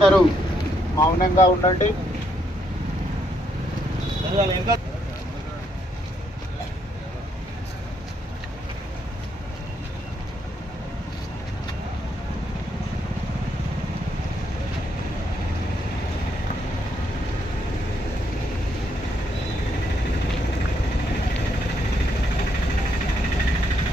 అందరూ మౌనంగా ఉండండి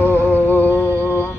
ఓం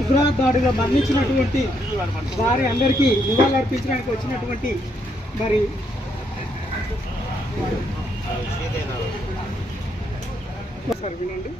ఉగ్రవాద దాడిలో మరణించినటువంటి వారి అందరికీ నివాళులర్పించడానికి వచ్చినటువంటి మరి వినండి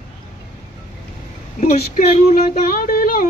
ముష్కరుల దాడిలో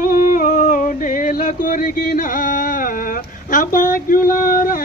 నేల కొరిగిన అభాగ్యులారా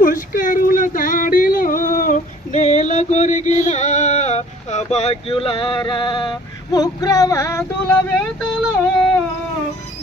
ముష్కరుల దాడిలో నేల కొరిగిన భాగ్యులారా ఉగ్రవాదుల వేటలో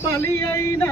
బలి అయిన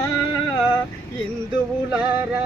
హిందువులారా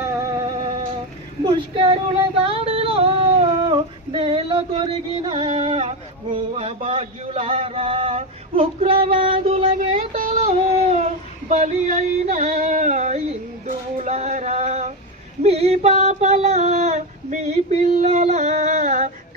ముష్కరుల దాడిలో నేల కొరిగిన ఓ అభాగ్యులారా ఉగ్రవాదుల వేటలో బలి అయిన హిందువులారా మీ పాపల మీ పిల్లల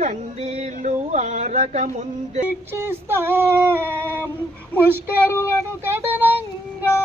కందీళ్ళు ఆరక ముందే శిక్షిస్తాం ముష్కరులను కఠినంగా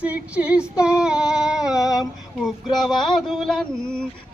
శిక్షిస్తాం. ఉగ్రవాదులను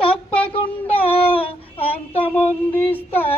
తప్పకుండా అంతమొందిస్తాం.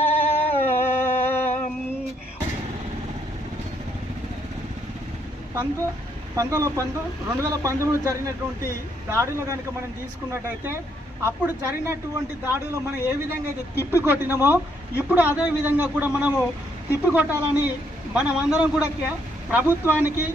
పంతొమ్మిది పంతొమ్మిది పంతొమ్మిది రెండు వేల పంతొమ్మిదిలో జరిగినటువంటి దాడిలో కనుక మనం తీసుకున్నట్టయితే అప్పుడు జరిగినటువంటి దాడులు మనం ఏ విధంగా అయితే తిప్పి కొట్టినామో ఇప్పుడు అదే విధంగా కూడా మనము తిప్పి కొట్టాలని మనం అందరం కూడా ప్రభుత్వానికి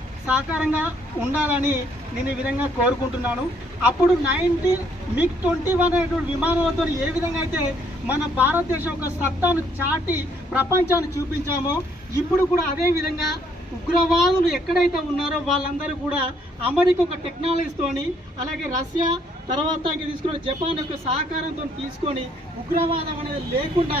సహకారంగా ఉండాలని నేను ఈ విధంగా కోరుకుంటున్నాను. అప్పుడు నైన్టీన్ మిగ్ ట్వంటీ వన్ అనేటువంటి విమానాలతో ఏ విధంగా అయితే మన భారతదేశం ఒక సత్తాను చాటి ప్రపంచాన్ని చూపించామో ఇప్పుడు కూడా అదే విధంగా ఉగ్రవాదులు ఎక్కడైతే ఉన్నారో వాళ్ళందరూ కూడా అమెరికా ఒక టెక్నాలజీతోని అలాగే రష్యా తర్వాత ఇంకా తీసుకున్న జపాన్ యొక్క సహకారంతో తీసుకొని ఉగ్రవాదం అనేది లేకుండా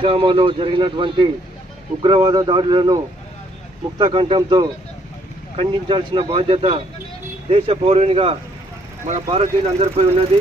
గ్రామంలో జరిగినటువంటి ఉగ్రవాద దాడులను ముక్త కంఠంతో ఖండించాల్సిన బాధ్యత దేశ పౌరునిగా మన భారతీయులందరిపై ఉన్నది.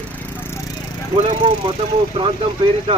కులము మతము ప్రాంతం పేరిట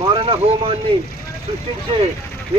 మారణ హోమాన్ని సృష్టించే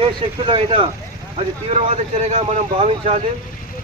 ఏ శక్తులైనా అది తీవ్రవాద చర్యగా మనం భావించాలి.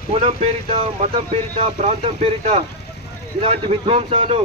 కులం పేరిట మతం పేరిట ప్రాంతం పేరిట ఇలాంటి విధ్వంసాలు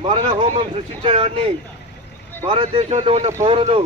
మరణ హోమం సృష్టించడాన్ని భారతదేశంలో ఉన్న పౌరులు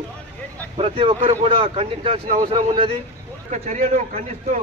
ప్రతి ఒక్కరు కూడా ఖండించాల్సిన అవసరం ఉన్నది. ఒక చర్యను ఖండిస్తూ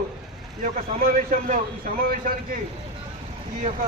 ఈ యొక్క సమావేశంలో ఈ సమావేశానికి ఈ యొక్క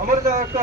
అమృత యొక్క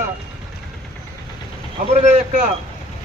అమృత యొక్క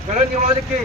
గణ నివాళికి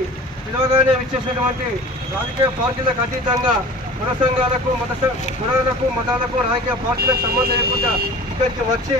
పిలవగానే విచ్చేసినటువంటి రాజకీయ పార్టీలకు అతీతంగా కుల సంఘాలకు మత స- కులాలకు మతాలకు రాజకీయ పార్టీలకు సంబంధం లేకుండా ఇక్కడికి వచ్చి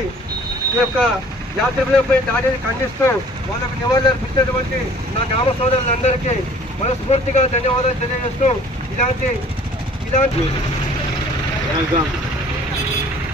ఈ యొక్క యాత్రికులపై దాడిని ఖండిస్తూ వాళ్ళకు నివాళులు అర్పించినటువంటి నా గ్రామ సోదరులందరికీ మనస్ఫూర్తిగా ధన్యవాదాలు తెలియజేస్తూ ఇలాంటి ఇలాంటి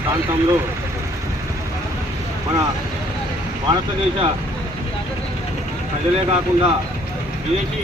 ప్రాంతంలో మన భారతదేశ ప్రజలే కాకుండా విదేశీ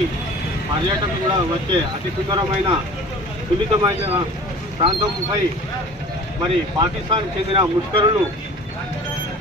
పర్యాటకులు కూడా వచ్చే అతి సుందరమైన సున్నితమైన ప్రాంతంపై మరి పాకిస్తాన్కి చెందిన ముష్కరులు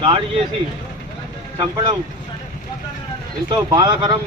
దాడి చేసి చంపడం ఎంతో బాధాకరం.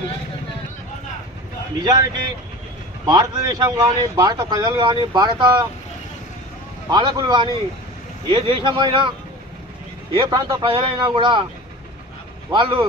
నిజానికి భారతదేశం కానీ భారత ప్రజలు కానీ భారత పాలకులు కానీ ఏ దేశమైనా ఏ ప్రాంత ప్రజలైనా కూడా వాళ్ళు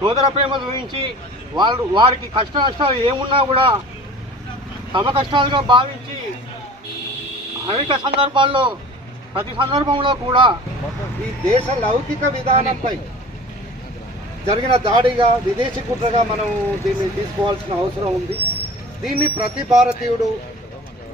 సోదర ప్రేమ చూపించి వాళ్ళు వారికి కష్ట నష్టాలు ఏమున్నా కూడా తమ కష్టాలుగా భావించి అనేక సందర్భాల్లో ప్రతి సందర్భంలో కూడా ఈ దేశ లౌకిక విధానంపై జరిగిన దాడిగా విదేశీ కుట్రగా మనం దీన్ని తీసుకోవాల్సిన అవసరం ఉంది. దీన్ని ప్రతి భారతీయుడు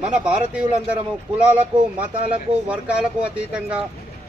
మన భారతీయులందరము కులాలకు మతాలకు వర్గాలకు అతీతంగా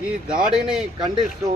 ఈ దాడిని ఖండిస్తూ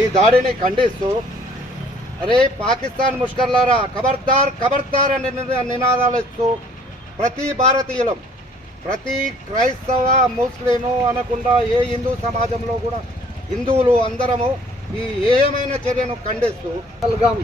ఈ దాడిని ఖండిస్తూ అరే పాకిస్తాన్ ముష్కర్లారా ఖబర్దార్ ఖబర్దార్ అనే నినాదాలు ఇస్తూ ప్రతి భారతీయులం ప్రతి క్రైస్తవ ముస్లిము అనకుండా ఏ హిందూ సమాజంలో కూడా హిందువులు అందరము ఈ ఏమైన చర్యను ఖండిస్తూ పహల్గామ్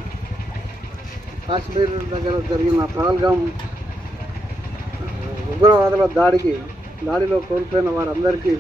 కాశ్మీర్ దగ్గర జరిగిన పహల్గామ్ ఉగ్రవాదుల దాడికి దాడిలో కోల్పోయిన వారందరికీ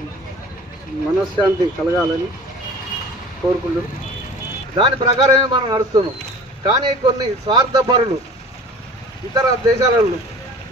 మనశ్శాంతి కలగాలని కోరుకుంటూ దాని ప్రకారమే మనం నడుస్తున్నాం. కానీ కొన్ని స్వార్థపరులు ఇతర దేశాలలో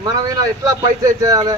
మనమైనా ఎట్లా పైచే చేయాలి?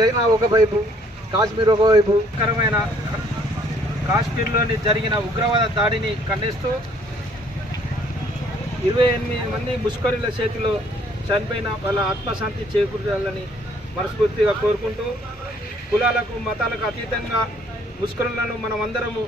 చైనా ఒకవైపు కాశ్మీర్ ఒకవైపు. కరమైన కాశ్మీర్లోని జరిగిన ఉగ్రవాద దాడిని ఖండిస్తూ ఇరవై ఎనిమిది మంది ముష్కరుల చేతిలో చనిపోయిన వాళ్ళ ఆత్మశాంతి చేకూరాలని మనస్ఫూర్తిగా కోరుకుంటూ కులాలకు మతాలకు అతీతంగా ముష్కరులను మనమందరము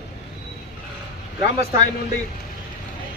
గ్రామ స్థాయి నుండి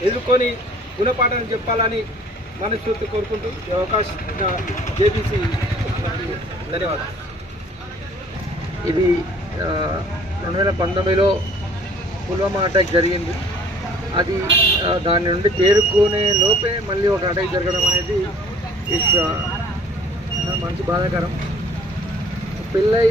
ఎదుర్కొని గుణపాఠం చెప్పాలని మనస్ఫూర్తి కోరుకుంటూ ఈ అవకాశం జేబీసీ ధన్యవాదాలు. ఇది రెండు వేల పంతొమ్మిదిలో పుల్వామా అటాక్ జరిగింది. అది దాని నుండి తేరుకునే లోపే మళ్ళీ ఒక అటాక్ జరగడం అనేది ఇట్స్ మంచి బాధాకరం. పెళ్ళై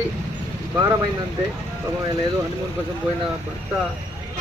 భారమైందంటే పాపం లేదు ఏదో హనీమూన్ కోసం పోయిన భర్త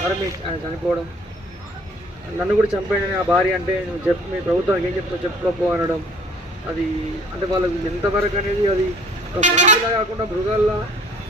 ఆర్మీ ఆయన చనిపోవడం. నన్ను కూడా చంపేయండి ఆ భార్య అంటే నువ్వు చెప్పు మీ ప్రభుత్వానికి ఏం చెప్తావు చెప్పుకోపో అనడం. అది అంటే వాళ్ళకి ఎంతవరకు అనేది అది ఒక మనుషులా కాకుండా మృగాల్లా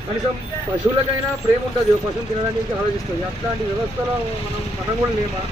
కనీసం పశువులకైనా ప్రేమ ఉంటుంది. పశువులు తినడానికి ఆలోచిస్తుంది అట్లాంటి వ్యవస్థలో మనం మనం కూడా లేమా?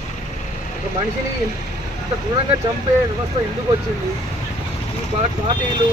ఒక మనిషిని ఇంత క్రూరంగా చంపే వ్యవస్థ ఎందుకు వచ్చింది? ఈ పార్టీలు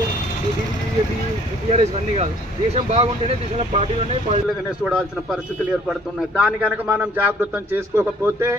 ఈ బీజేపీ టీఆర్ఎస్ అన్నీ కాదు. దేశం బాగుంటేనే దేశంలో పార్టీలు ఉన్నాయి పార్టీలకనే చూడాల్సిన పరిస్థితులు ఏర్పడుతున్నాయి. దాని కనుక మనం జాగృతం చేసుకోకపోతే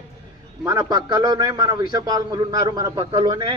మన పక్కలోనే మన విషపాదములు ఉన్నారు. మన పక్కలోనే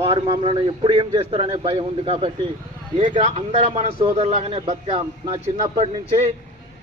వారు మమ్మల్ని ఎప్పుడు ఏం చేస్తారనే భయం ఉంది కాబట్టి ఏ గ్రా అందరం మన సోదరులాగానే బతికాం. నా చిన్నప్పటి నుంచి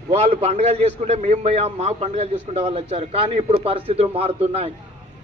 వాళ్ళు పండుగలు చేసుకుంటే మేము పోయాం మా పండుగలు చేసుకుంటే వాళ్ళు వచ్చారు. కానీ ఇప్పుడు పరిస్థితులు మారుతున్నాయి.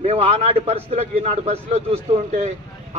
మేము ఆనాటి పరిస్థితులకు ఈనాటి పరిస్థితుల్లో చూస్తూ ఉంటే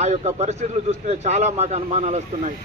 ఆ యొక్క పరిస్థితులు చూస్తుంటే చాలా మాకు అనుమానాలు వస్తున్నాయి.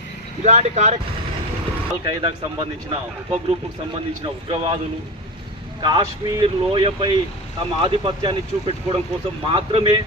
ఇలాంటి కార్యక్రమం ఖైదాకు సంబంధించిన ఉప గ్రూపుకు సంబంధించిన ఉగ్రవాదులు కాశ్మీర్ లోయపై తమ ఆధిపత్యాన్ని చూపెట్టుకోవడం కోసం మాత్రమే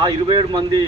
ఆ ఇరవై ఏడు మంది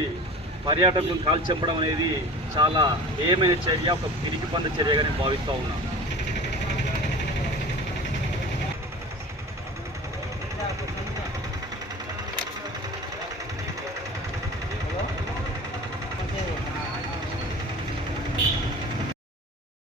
పర్యాటకులను కాల్చంపడం అనేది చాలా ఏమైన చర్య ఒక పిరికి పంద చర్యగా నేను భావిస్తూ ఉన్నాను